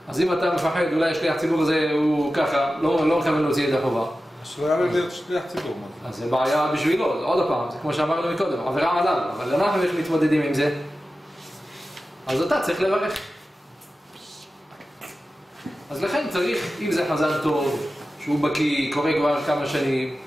אז אם אתה מפחד, אולי השליח ציבור הזה הוא ככה, לא, לא מכוון להוציא ידי חובה, שלא יעלה להיות שליח ציבור. אז זה בעיה בשבילו, עוד פעם, זה כמו שאמרנו מקודם, עבירה עליו, אבל אנחנו איך מתמודדים עם זה? אז אתה צריך לברך. אז לכן צריך, אם זה חזן טוב, שהוא בקיא, קורא כבר כמה שנים,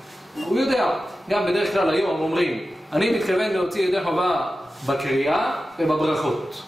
הוא יודע, גם בדרך כלל היום אומרים, אני מתכוון להוציא ידי חובה בקריאה ובברכות.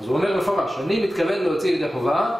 אז הוא אומר מפורש, אני מתכוון להוציא ידי חובה,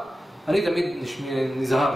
אני תמיד נזהר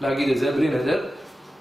להגיד את זה בלי נדר,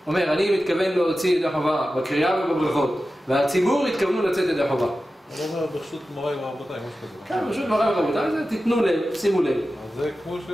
אומר, אני מתכוון להוציא ידי חובה בקריאה ובברכות, והציבור התכוונו לצאת ידי חובה. הוא אומר ברשות מוריי ורבותיי, משהו כזה. כן, פשוט מורה ורבותיי, זה תיתנו לב, שימו לב. זה כמו ש...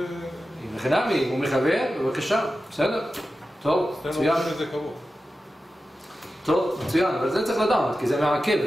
חינמי, הוא מכוון, בבקשה, בסדר? טוב, מצוין. טוב, מצוין, אבל זה צריך לדעת, כי זה מעכב.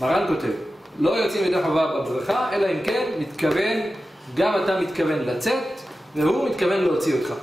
מרן כותב, לא יוצאים ידי חובה בברכה, אלא אם כן מתכוון, גם אתה מתכוון לצאת, והוא מתכוון להוציא אותך.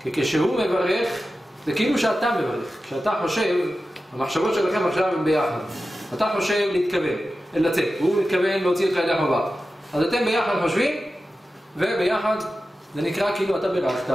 כי כשהוא מברך, זה כאילו שאתה מברך. כשאתה חושב, המחשבות שלכם עכשיו הן ביחד. אתה חושב להתכוון, לצאת, והוא מתכוון להוציא אותך ידי חובה. אז אתם ביחד חושבים, וביחד זה נקרא כאילו אתה בירכת.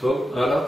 טוב, הלאה.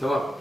טוב.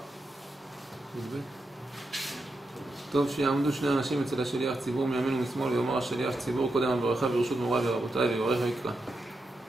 שיעמדו שני אנשים אצל השליח ציבור מימין ומשמאל ויאמר השליח ציבור קודם הברכה ברשות מוריי ורבותיי ויברך ויקרא.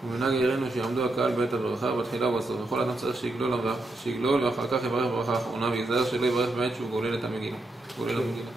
ומנהג עירנו שיעמדו הקהל בעת הברכה בתחילה ובסוף. וכל אדם צריך שיגלול, שיגלול ואחר כך יברך ברכה אחרונה וייזהר שלא יברך בעת שהוא גולל את המגילה. גולל המגילה.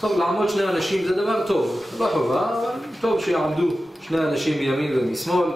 טוב, לעמוד שני אנשים זה דבר טוב, לא חובה, אבל טוב שיעמדו שני אנשים מימין ומשמאל,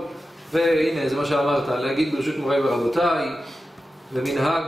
והנה, זה מה שאמרת, להגיד ברשות מוריי ורבותיי, ומנהג,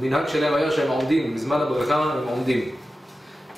המנהג שלהם היה שהם עומדים, בזמן הברכה הם עומדים.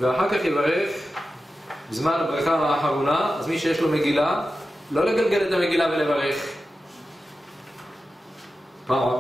ואחר כך יברך, בזמן הברכה האחרונה, אז מי שיש לו מגילה, לא לגלגל את המגילה ולברך. פעם,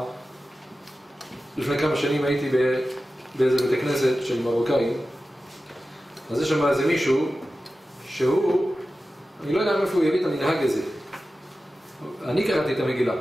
לפני כמה שנים הייתי באיזה בית כנסת של מרוקאים, אז יש שם איזה מישהו שהוא, אני לא יודע מאיפה הוא יביא את המנהג הזה. אני קראתי את המגילה.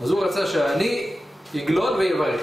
אז הוא רצה שאני אגלול ויברך.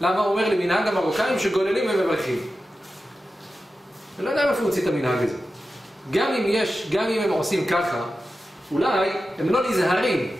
למה הוא אומר לי מנהג המרוקאים שגוללים ומברכים? אני לא יודע מאיפה הוא הוציא את המנהג הזה. גם אם יש, גם אם הם עושים ככה, אולי הם לא נזהרים.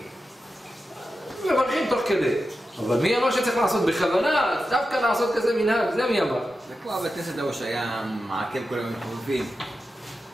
מברכים תוך כדי. אבל מי אמר שצריך לעשות בכוונה, דווקא לעשות כזה מנהג, זה מי אמר. זה כמו הבית כנסת ההוא שהיה מעקל כל היום מתכופפים.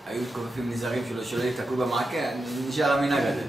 היו מתכופפים נזהרים שלו שלא יתקעו במעקה, נשאר המנהג הזה.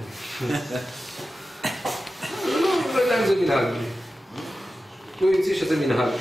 לא יודע אם זה מנהג. הוא המציא שזה מנהג.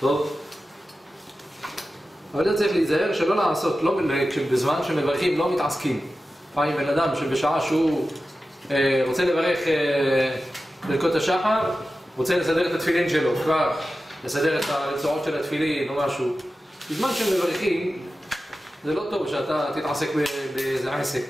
טוב. אבל אתה צריך להיזהר שלא לעשות, לא בזמן שמברכים לא מתעסקים. לפעמים בן אדם שבשעה שהוא אה, רוצה לברך אה, ברכות השחר, רוצה לסדר את התפילין שלו, כבר לסדר את הרצועות של התפילין או משהו. בזמן שמברכים, זה לא טוב שאתה תתעסק באיזה עסק.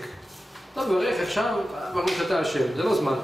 אתה מברך עכשיו, ברוך אתה השם, זה לא זמן.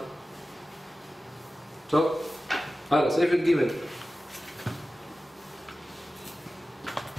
טוב, הלאה, סעיף ג'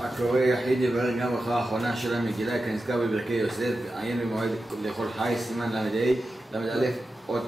הקורא יחיד יברר גם ברכה האחרונה של המגילה כנזכר בברכי יוסף, עיין במועד לאכול חי, סימן ל"ה, ל"א, עוד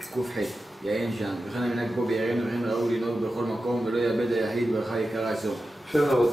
ק"ח, יעיין שם. וכן המנהג פה בירינו וכן ראוי לנהוג בכל מקום ולא יאבד היחיד ברכה יקרה זו. יפה מאוד.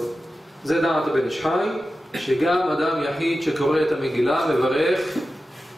זה דעת הבן איש חי, שגם אדם יחיד שקורא את המגילה מברך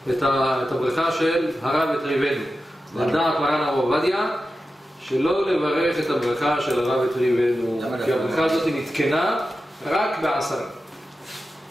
את, הברכה של הרב את ריבנו. לדעת מרן הרב עובדיה, שלא לברך את הברכה של הרב את ריבנו, כי? הברכה הזאת נתקנה רק בעשרה.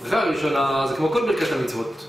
ברכה הראשונה זה כמו כל ברכת המצוות,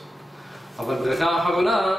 אבל ברכה האחרונה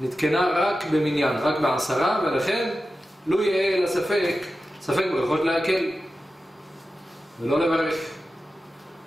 נתקנה רק במניין, רק בעשרה, ולכן לו יהיה לה ספק, ספק ברכות להקל. ולא לברך.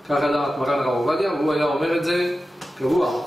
ככה דעת מרן הרב עובדיה, והוא היה אומר את זה קבוע.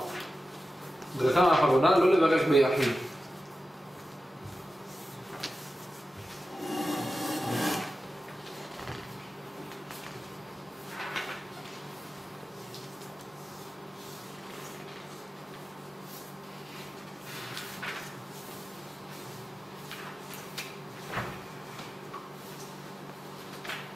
ברכה האחרונה, לא לברך ביחיד.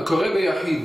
הקורא ביחיד,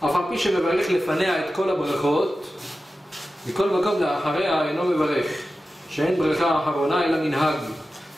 אף על פי שמברך לפניה את כל הברכות, מכל מקום לאחריה אינו מברך, שאין ברכה אחרונה אלא מנהג,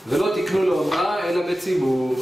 ולא תקנו לאומרה אלא בציבור.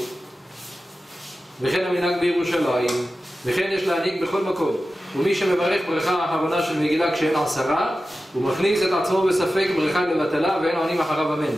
וכן המנהג בירושלים, וכן יש להנהיג בכל מקום. ומי שמברך ברכה האחרונה של מגילה כשאין עשרה, הוא מכניס את עצמו בספק ברכה לבטלה ואין עונים אחריו אמן.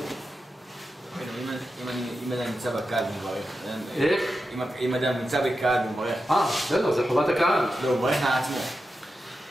אם אדם נמצא בקהל ומברך, איך? אם- אם אדם נמצא בקהל ומברך, אה, בסדר, זה חובת הקהל. לא, הוא מברך לעצמו.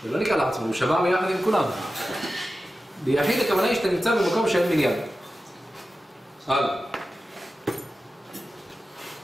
זה לא נקרא לעצמו, הוא שמע ביחד עם כולם. ביחיד הכוונה היא שאתה נמצא במקום שאין מניין. הלאה.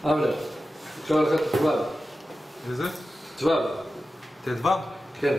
אבנר, אפשר לך את ט"ו. איזה? ט"ו, ט"ו? כן.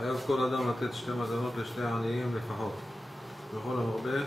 חייב כל אדם לתת שתי מתנות לשני עניים לפחות. וכל המרבה,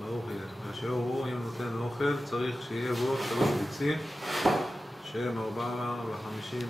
ברוך יהיה. והשיעור הוא, אם נותן אוכל, צריך שיהיה בו שלוש ביצים, שהם ארבע וחמישים.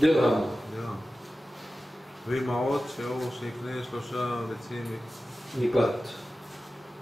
דירה. ואימהות, שיעור שיקנה שלושה ביצים, מפת.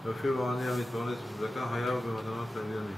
ואפילו עני המתפרנס בצדקה חייב במתנות לאביונים.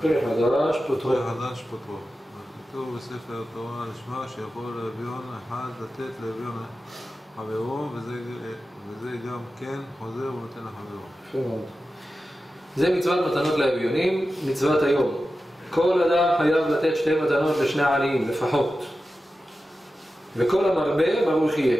פרק חדש, פוטרו. פרק חדש פוטרו. כתוב בספר התורה לשמה שיכול לאביון אחד לתת לאביון חברו, וזה, וזה גם כן חוזר ונותן לחברו. זה מצוות מתנות לאביונים, מצוות היום. כל אדם חייב לתת שתי מתנות לשני עניים, לפחות. וכל המרבה, ברוך יהיה.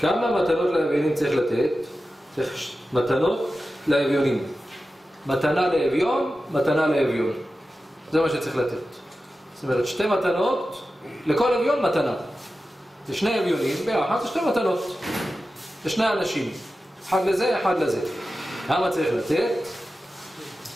כמה מתנות לאביונים צריך לתת? צריך ש- מתנות לאביונים. מתנה לאביון, מתנה לאביון. זה מה שצריך לתת. זאת אומרת, שתי מתנות, לכל אביון מתנה. לשני אביונים ביחד זה שתי מתנות. לשני אנשים. אחד לזה, אחד לזה. כמה צריך לתת?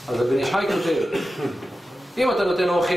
אז הבן איש חי כותב, אם אתה נותן אוכל,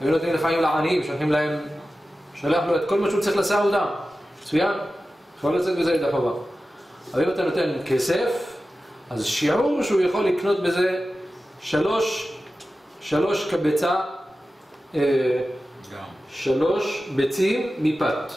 היו נותנים לפעמים לעניים, שולחים להם, שולח לו את כל מה שהוא צריך לסעודה, מצוין, יכול לצאת בזה ידי חובה. אבל אם אתה נותן כסף, אז שיעור שהוא יכול לקנות בזה שלוש, שלוש קבצה, אה, שלוש ביצים מפת.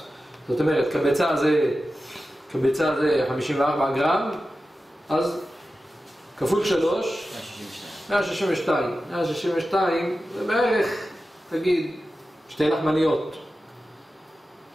זאת אומרת, קבצה זה, קבצה זה 54 גרם, אז כפול שלוש, 162. 162 זה בערך, תגיד, שתי לחמניות.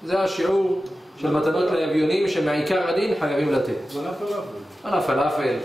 זה השיעור של מתנות לאביונים שמעיקר הדין חייבים לתת. מנה פלאפל. מנה פלאפל,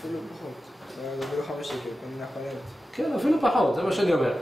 אפילו פחות. זה אפילו חמש שקל, חולמת. כן, אפילו פחות, זה מה שאני אומר.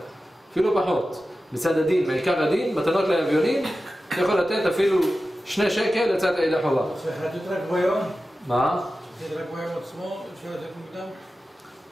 אפילו פחות. מצד הדין, מעיקר הדין, מתנות לאביונים, אתה יכול לתת אפילו שני שקל לצד ידי חובה. צריך לתת רק ביום? מה? לתת רק ביום עצמו? אפשר לתת מוקדם?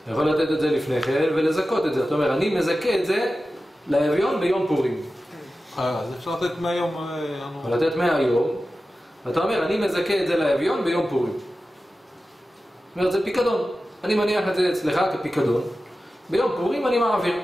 אתה יכול לתת את זה לפני כן ולזכות את זה. זאת אומרת, אני מזכה את זה לאביון ביום פורים. אה, אז אפשר לתת מהיום... אה, אבל לתת מהיום, ואתה אומר, אני מזכה את זה לאביון ביום פורים. זאת אומרת, זה פיקדון. אני מניח את זה אצלך כפיקדון, ביום פורים אני מעביר.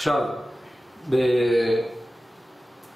עכשיו, ב...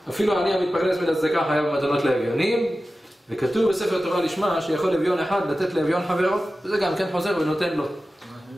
אפילו אני המתפרנס מן הצדקה חייב במתנות לאביונים, וכתוב בספר תורה לשמה שיכול אביון אחד לתת לאביון חברו, וזה גם כן חוזר ונותן לו.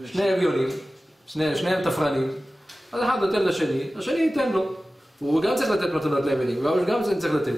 שני אביונים, שני, שניהם תפרנים, אז אחד נותן לשני, השני ייתן לו. הוא גם צריך לתת מתנות לאביונים, והוא גם זה צריך לתת.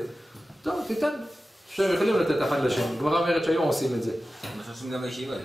טוב, תיתן לו. שהם יכולים לתת אחד לשני. הגמרא אומרת שהיום עושים את זה. מה שעושים גם בישיבות.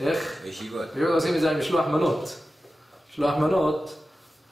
איך? בישיבות. היום עושים את זה עם משלוח מנות. משלוח מנות,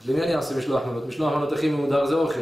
למי אני עושה משלוח מנות? משלוח מנות הכי ממודר זה אוכל.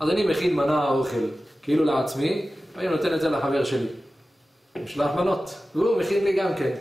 אז אני מכין מנה אוכל, כאילו לעצמי, ואני נותן את זה לחבר שלי. משלוח מנות. והוא מכין לי גם כן.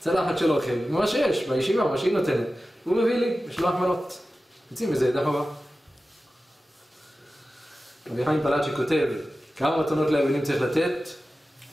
צלחת של אוכל, מה שיש, בישיבה, מה שהיא נותנת. הוא מביא לי משלוח מנות. יוצאים מזה ידי חובה. רבי חיים פלאצ'י כותב, כמה מתנות לאביונים צריך לתת?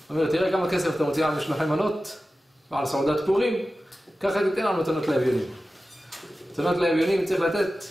הוא אומר, תראה כמה כסף אתה מוציא על משלוחי מנות ועל סעודת פורים, ככה תיתן על מתנות לאביונים. מתנות לאביונים צריך לתת,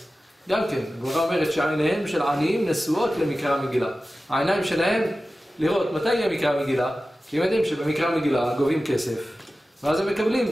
גם כן, הגמרא אומרת שעיניהם של עניים נשואות למקרא מגילה. העיניים שלהם לראות מתי יהיה מקרא מגילה, כי הם יודעים שבמקרא מגילה גובים כסף, ואז הם מקבלים.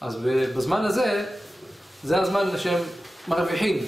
אז בזמן הזה, זה הזמן שהם מרוויחים,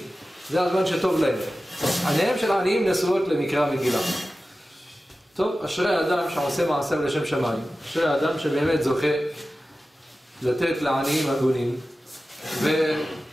זה הזמן שטוב להם. עיניהם של העניים נשואות למקרא מגילה. טוב, אשרי האדם שעושה מעשיו לשם שמיים, אשרי האדם שבאמת זוכה לתת לעניים הגונים,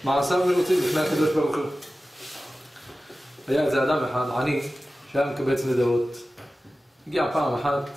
ומעשיו מרוצים לפני הקדוש ברוך הוא. היה איזה אדם אחד, עני, שהיה מקבץ נדבות. הגיע פעם אחת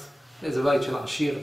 לאיזה בית של עשיר.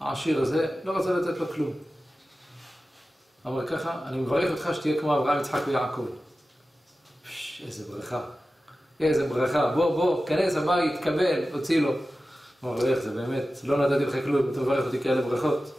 העשיר הזה לא רצה לתת לו כלום. אמר ככה, אני מברך אותך שתהיה כמו אברהם, יצחק ויעקב. איזה ברכה. איזה ברכה. בוא, בוא, כנס הבית, קבל, הוציא לו. אמר לו, איך זה באמת, לא נתתי לך כלום, אתה מברך אותי כאלה ברכות.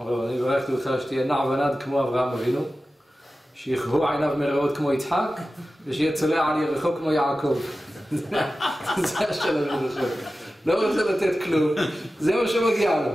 אמר לו, אני ברכתי אותך שתהיה נע ונד כמו אברהם אבינו, שיכהו עיניו מרעות כמו יצחק, ושיהיה צולע על ירחו כמו יעקב. זה השלום ברכות. לא רוצה לתת כלום, זה מה שמגיע לו.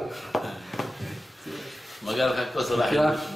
מגיע לך כוס על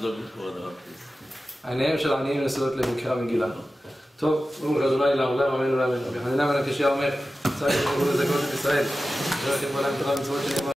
לא בכבוד הרב. עיניהם של העניים נשואות למקרא מגילה. טוב, ברוך אדוני לעולם אמן ולאמן. רבי חנינא בן הקשיא אומר, צא יתברכו לזכות את ישראל.